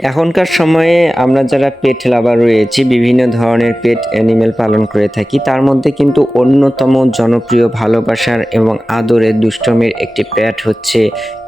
এখনকার সময়ে আমরা যারা পেট লাভার রয়েছি, বিভিন্ন ধরনের পেট অ্যানিমেল পালন করে থাকি, তার মধ্যে কিন্তু অন্যতম জনপ্রিয় ভালোবাসার এবং আদরের দুষ্টমের একটি প্যাট হচ্ছে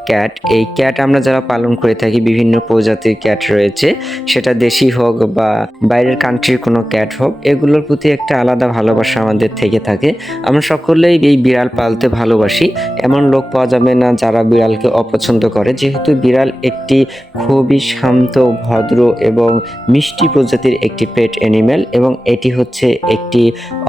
ক্যাট। এই ক্যাট আমরা যারা পালন করে থাকি, বিভিন্ন প্রজাতির ক্যাট রয়েছে। সেটা দেশি হোক বা বাইরের কান্ট্রির কোনো ক্যাট হোক, এগুলোর প্রতি একটা আলাদা ভালোবাসা আমাদের থেকে থাকে। আমরা সকলেই এই বিড়াল পালতে ভালোবাসি। এমন লোক পাওয়া যাবে না যারা বিড়ালকে অপছন্দ করে। যেহেতু বিড়াল একটি খুবই শান্ত, ভদ্র এবং মিষ্টি প্রজাতির একটি পেট অ্যানিমেল এবং এটি হচ্ছে একটি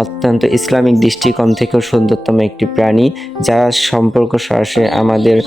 অত্যন্ত ইসলামিক দৃষ্টিকোণ থেকেও সুন্দরতম একটি প্রাণী, যার সম্পর্ক সরাসরি আমাদের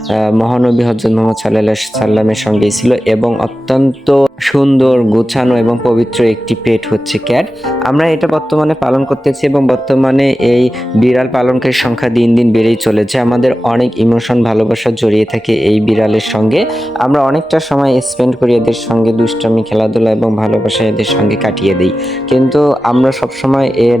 মহানবী হজরত মোহাম্মদ সাল্লাহ সাল্লামের সঙ্গেই ছিল এবং অত্যন্ত সুন্দর, গোছানো এবং পবিত্র একটি পেট হচ্ছে ক্যাট। আমরা এটা বর্তমানে পালন করতেছি এবং বর্তমানে এই বিড়াল পালনকের সংখ্যা দিন দিন বেড়েই চলেছে। আমাদের অনেক ইমোশন ভালোবাসা জড়িয়ে থাকে এই বিড়ালের সঙ্গে। আমরা অনেকটা সময় স্পেন্ড করি এদের সঙ্গে দুষ্টামি, খেলাধুলা এবং ভালোবাসা এদের সঙ্গে কাটিয়ে দিই। কিন্তু আমরা সবসময় এর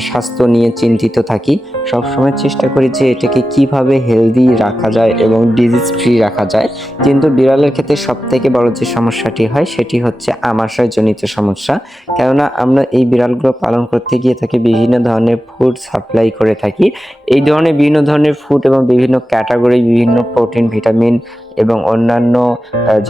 স্বাস্থ্য নিয়ে চিন্তিত থাকি। সবসময় চেষ্টা করি যে এটাকে কীভাবে হেলদি রাখা যায় এবং ডিজিজ ফ্রি রাখা যায়। কিন্তু বিড়ালের ক্ষেত্রে সব থেকে বড় যে সমস্যাটি হয়, সেটি হচ্ছে আমাশয়জনিত সমস্যা। কেননা আমরা এই বিড়ালগুলো পালন করতে গিয়ে থাকি বিভিন্ন ধরনের ফুড সাপ্লাই করে থাকি। এই ধরনের বিভিন্ন ধরনের ফুড এবং বিভিন্ন ক্যাটাগরি বিভিন্ন প্রোটিন ভিটামিন এবং অন্যান্য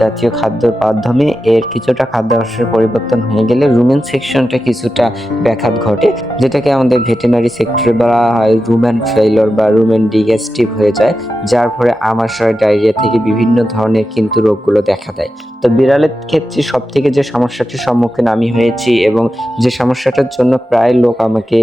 জাতীয় খাদ্যের মাধ্যমে এর কিছুটা খাদ্যাভ্যাসের পরিবর্তন হয়ে গেলে রুমেন সেকশনটা কিছুটা ব্যাঘাত ঘটে, যেটাকে আমাদের ভেটেনারি সেক্টরে বলা হয় রুমেন ফেইলর বা রুমেন ডিগেস্টিভ হয়ে যায়, যার ফলে আমাশয় ডায়রিয়া থেকে বিভিন্ন ধরনের কিন্তু রোগগুলো দেখা দেয়। তো বিড়ালের ক্ষেত্রে সব থেকে যে সমস্যাটির সম্মুখীন আমি হয়েছি এবং যে সমস্যাটার জন্য প্রায় লোক আমাকে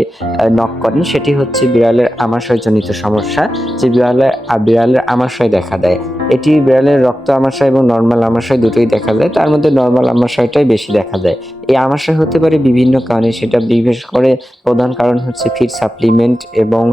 নক করেন, সেটি হচ্ছে বিড়ালের আমাশয়জনিত সমস্যা, যে বিড়ালের বিড়ালের আমাশয় দেখা দেয়। এটি বিড়ালের রক্ত আমাশয় এবং নর্মাল আমাশয় দুটোই দেখা যায়। তার মধ্যে নর্মাল আমাশয়টাই বেশি দেখা যায়। এই আমাশয় হতে পারে বিভিন্ন কারণে, সেটা বিশেষ করে প্রধান কারণ হচ্ছে ফিড সাপ্লিমেন্ট এবং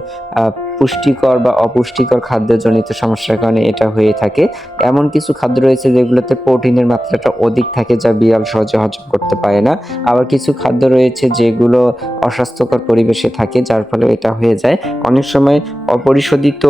পুষ্টিকর বা অপুষ্টিকর খাদ্যজনিত সমস্যার কারণে এটা হয়ে থাকে। এমন কিছু খাদ্য রয়েছে যেগুলোতে প্রোটিনের মাত্রাটা অধিক থাকে যা বিড়াল সহজে হজম করতে পারে না। আবার কিছু খাদ্য রয়েছে যেগুলো অস্বাস্থ্যকর পরিবেশে থাকে, যার ফলে এটা হয়ে যায়। অনেক সময় অপরিশোধিত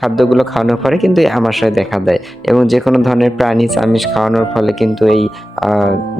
খাদ্যগুলো খাওয়ানোর পরে কিন্তু আমাশয় দেখা দেয় এবং যে কোনো ধরনের প্রাণী আমিষ খাওয়ানোর ফলে কিন্তু এই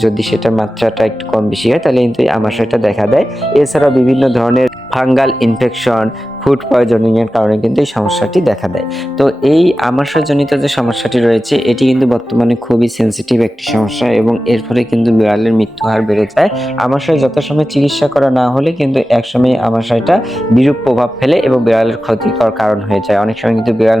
যদি সেটা মাত্রাটা একটু কম বেশি হয়, তাহলে কিন্তু এই আমাশয়টা দেখা দেয়। এছাড়াও বিভিন্ন ধরনের ফাঙ্গাল ইনফেকশন, ফুড পয়জনিং এর কারণে কিন্তু এই সমস্যাটি দেখা দেয়। তো এই আমাশয়জনিত যে সমস্যাটি রয়েছে, এটি কিন্তু বর্তমানে খুবই সেনসিটিভ একটি সমস্যা এবং এর ফলে কিন্তু বিড়ালের মৃত্যু হার বেড়ে যায়। আমাশয় যথাসময়ে চিকিৎসা করা না হলে কিন্তু একসময় আমাশয়টা বিরূপ প্রভাব ফেলে এবং বিড়ালের ক্ষতিকর কারণ হয়ে যায়। অনেক সময় কিন্তু বিড়াল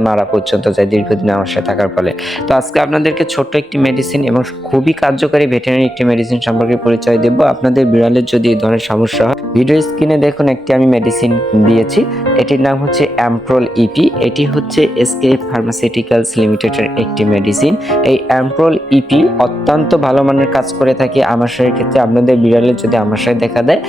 মারা পর্যন্ত যায় দীর্ঘদিন আমাশয় থাকার ফলে। তো আজকে আপনাদেরকে ছোট্ট একটি মেডিসিন এবং খুবই কার্যকারী ভেটেরিনারি একটি মেডিসিন সম্পর্কে পরিচয় দেব। আপনাদের বিড়ালের যদি এই ধরনের সমস্যা হয় ভিডিও স্ক্রিনে দেখুন একটি আমি মেডিসিন দিয়েছি। এটির নাম হচ্ছে অ্যাম্প্রোল ইপি এটি হচ্ছে এসকে ফার্মাসিউটিক্যালস লিমিটেডের একটি মেডিসিন এই অ্যাম্প্রোল ইপি অত্যন্ত ভালো মানের কাজ করে থাকে আমাশয়ের ক্ষেত্রে। আপনাদের বিড়ালের যদি আমাশয় দেখা দেয়,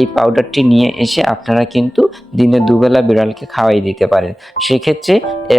এই পাউডারটি নিয়ে এসে আপনারা কিন্তু দিনে দুবেলা বিড়ালকে খাওয়াই দিতে পারেন। সেক্ষেত্রে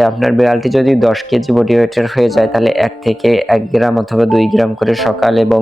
আপনার বিড়ালটি যদি দশ কেজি বডি ওয়েটের হয়ে যায়, তাহলে এক থেকে এক গ্রাম অথবা দুই গ্রাম করে সকাল এবং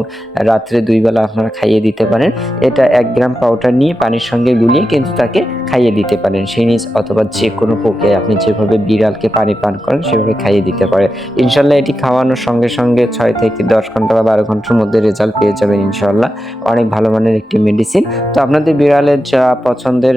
রাত্রে দুই বেলা আপনারা খাইয়ে দিতে পারেন। এটা এক গ্রাম পাউডার নিয়ে পানির সঙ্গে গুলিয়ে কিন্তু তাকে খাইয়ে দিতে পারেন। সেই নিজ অথবা যে কোনো পোকে আপনি যেভাবে বিড়ালকে পানি পান করেন, সেভাবে খাইয়ে দিতে পারে। ইনশাল্লাহ এটি খাওয়ানোর সঙ্গে সঙ্গে ছয় থেকে দশ ঘণ্টা বা বারো ঘণ্টার মধ্যে রেজাল্ট পেয়ে যাবেন ইনশাল্লাহ অনেক ভালো মানের একটি মেডিসিন। তো আপনাদের বিড়ালের যা পছন্দের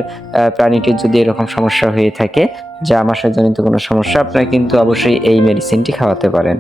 প্রাণীটির যদি এরকম সমস্যা হয়ে থাকে, যা আমার জনিত কোনো সমস্যা, আপনারা কিন্তু অবশ্যই এই মেডিসিনটি খাওয়াতে পারেন।